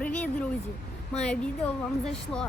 Привіт, друзі! Моє відео вам зайшло.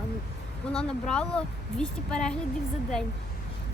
Воно набрало 200 переглядів за день.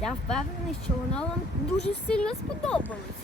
Я впевнений, що воно вам дуже сильно сподобалось.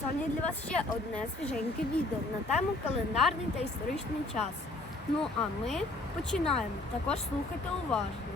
Сьогодні для вас ще одне свіженьке відео на тему календарний та історичний час. Ну а ми починаємо. Також слухайте уважно.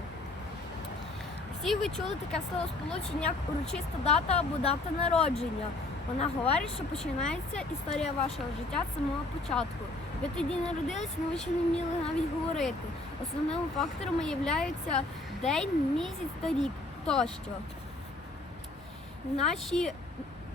Всі ви чули таке словосполучення, як урочиста дата або дата народження. Вона говорить, що починається історія вашого життя з самого початку. Ви тоді народилися, але ви ще не вміли навіть говорити. Основними факторами являються день, місяць та рік тощо. Наші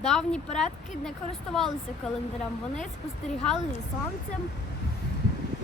давні предки не користувалися календарем, вони спостерігали за сонцем,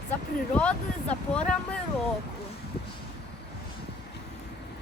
за природою, за порами року.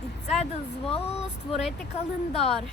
І це дозволило створити календар.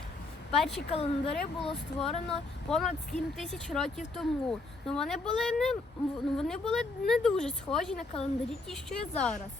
Перші календари було створено понад 7 тисяч років тому. Ну вони були не ну, вони були не дуже схожі на календарі, ті, що є зараз.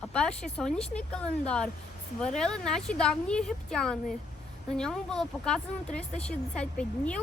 А перший сонячний календар створили наші давні єгиптяни. На ньому було показано 365 днів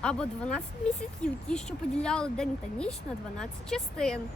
або 12 місяців, ті, що поділяли день та ніч на 12 частин.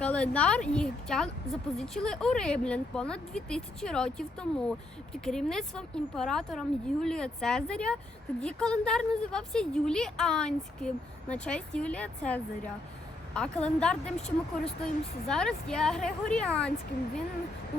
Календар єгиптян запозичили у римлян понад 2000 років тому під керівництвом імператора Юлія Цезаря. Тоді календар називався Юліанським на честь Юлія Цезаря. А календар, тим, що ми користуємося зараз, є Григоріанським. Він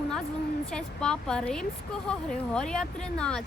у названий на честь папа римського Григорія XIII.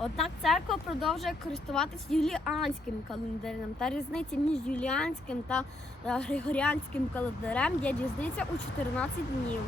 Однак церква продовжує користуватись юліанським календарем. Та різниця між юліанським та е, григоріанським календарем є різниця у 14 днів.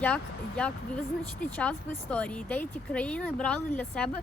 Як, як визначити час в історії? Деякі країни брали для себе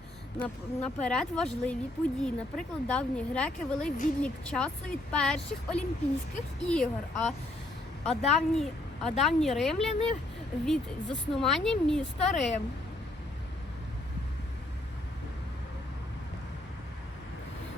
наперед важливі події. Наприклад, давні греки вели відлік часу від перших Олімпійських ігор, а, а, давні, а давні римляни від заснування міста Рим.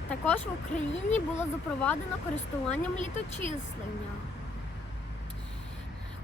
Також в Україні було запровадено користуванням літочислення.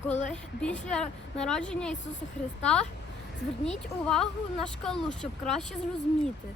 Коли після народження Ісуса Христа зверніть увагу на шкалу, щоб краще зрозуміти.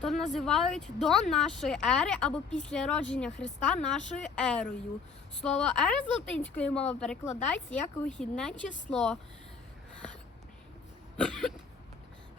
То називають до нашої ери або після родження Христа нашою ерою. Слово ера з латинської мови перекладається як вихідне число.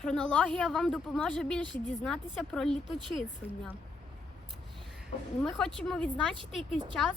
Хронологія вам допоможе більше дізнатися про літочислення. Ми хочемо відзначити якийсь час,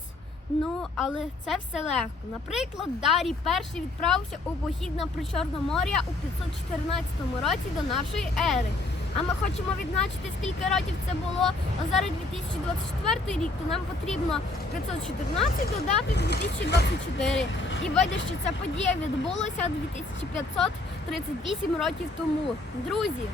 ну але це все легко. Наприклад, Дарій перший відправився у похід на Причорномор'я у 514 році до нашої ери. А ми хочемо відзначити, скільки років це було а зараз 2024 рік, то нам потрібно 514 додати 2024. І вийде, що ця подія відбулася 2538 років тому. Друзі,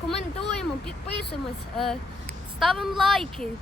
коментуємо, підписуємось, е, ставимо лайки.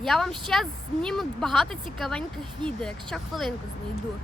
Я вам ще зніму багато цікавеньких відео, якщо хвилинку знайду.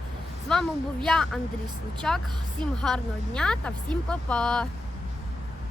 З вами був я, Андрій Случак. Всім гарного дня та всім па-па!